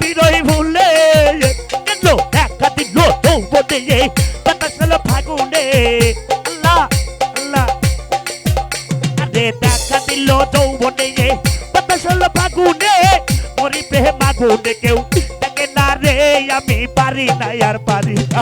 বিরই ভুলে কেন দেখা দিল দৌড়ে বাতাস হলো ফাগুনে আল্লাহ আল্লাহ আরে দেখা দিল যৌবনে বাতাস হলো ফাগুনে, মরি প্রেম আগুনে কেউ দেখে না রে। আমি পারি না, আর পারি না।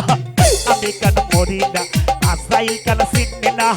আমি কেন মরি না? আসাইল কেন সিনে না?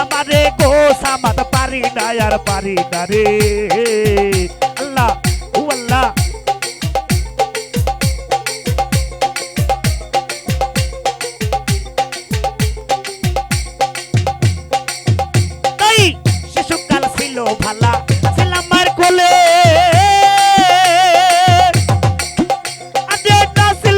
আমারে গো সামাদ পারি না, আর পারি না রে।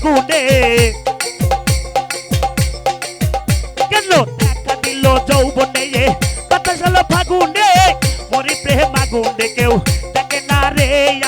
ফাগুনে কেন দেখা দিল যৌবনে বাতাস হলো ফাগুনে, মরি প্রেম আগুনে কেউ দেখে না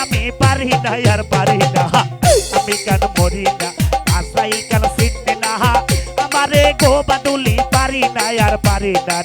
আমি পারি না, আর পারি আমি কেন মরি না? আসাই কেন সিদ্ধে না? আমারে গো বাদুলি পারি না, আর পারি না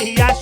Yeah.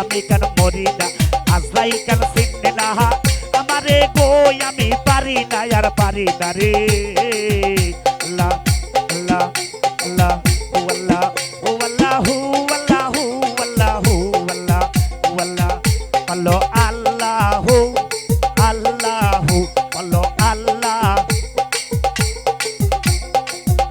আমি কেন মরি না? আজরাই কেন চিনতে না আমারে গো আমি পারি না, আর পারি না রে?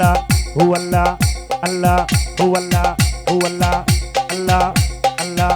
আল্লাহ হু আল্লাহ আল্লাহ হু আল্লাহ হু আল্লাহ আল্লাহ আল্লাহ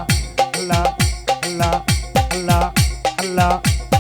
আল্লাহ আল্লাহ আল্লাহ আল্লাহ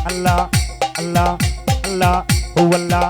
আল্লাহ আল্লাহ আল্লাহ হু আল্লাহ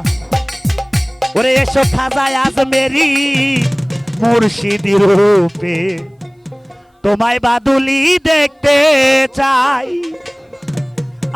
ওরে এসো খাজায় আজ মেরি মুর্শিদি রূপে তোমায় বাদুলি দেখতে চাই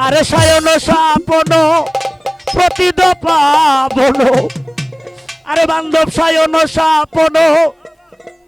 আরে শয়ন স্বপন প্রতিদ পাবন আরে বান্ধব স্বপন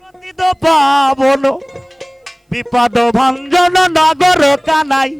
প্রতিদ পাবন। বিপদ ভঞ্জন নগর কানাই,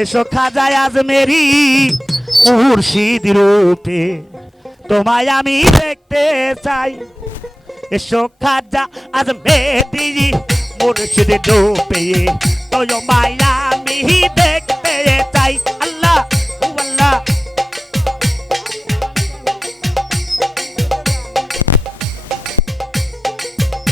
এসো খাজায় আজ মেরি মুর্শিদ রূপে। তোমায় আমি দেখতে চাই, এসো খাজা আজ মেদি মুর্শিদ ডোপে তোয়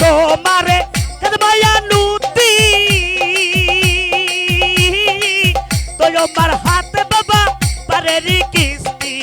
তোমারে তোয় আমার হাতে বাবা পারেরি কিস্তি।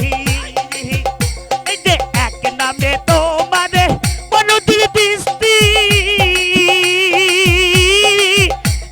এই যে এক নামে তোমারে মনুদির দিস্তি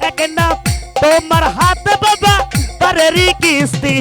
এক নাম তোমার হাতে বাবা পারেরি কিস্তি।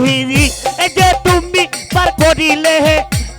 এই যে তুমি পার করিলে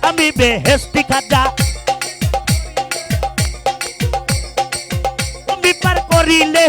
আমি বেহেস্তি খাজা। করিলে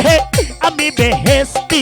আমি বেহেস্তি।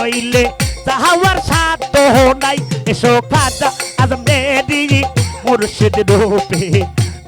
হইলে চাহাওয়ার সাধ্য নাই, এসো খাজা আজ মেরি মুর্শিদ রূপে।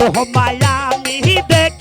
ও মায়া আমি দেখতে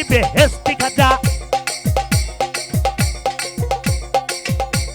ওই বেহেস্তি খাজা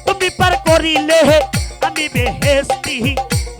তুমি পার করিলে আমি বেহেস্তি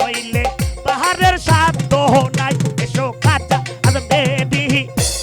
হইলে পাহাড়ের সাধ্য নাই এসো খাজা আজ বেদি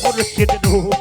মুর্শিদ নূর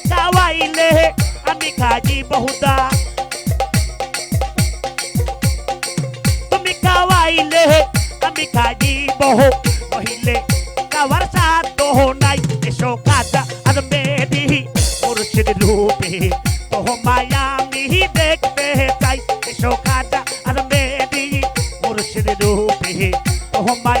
পাই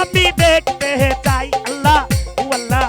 আমি দেখতে চাই আল্লাহ আল্লাহ।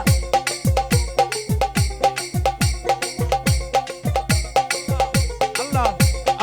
আল্লাহ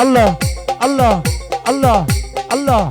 আল্লাহ আল্লাহ আল্লাহ আল্লাহ।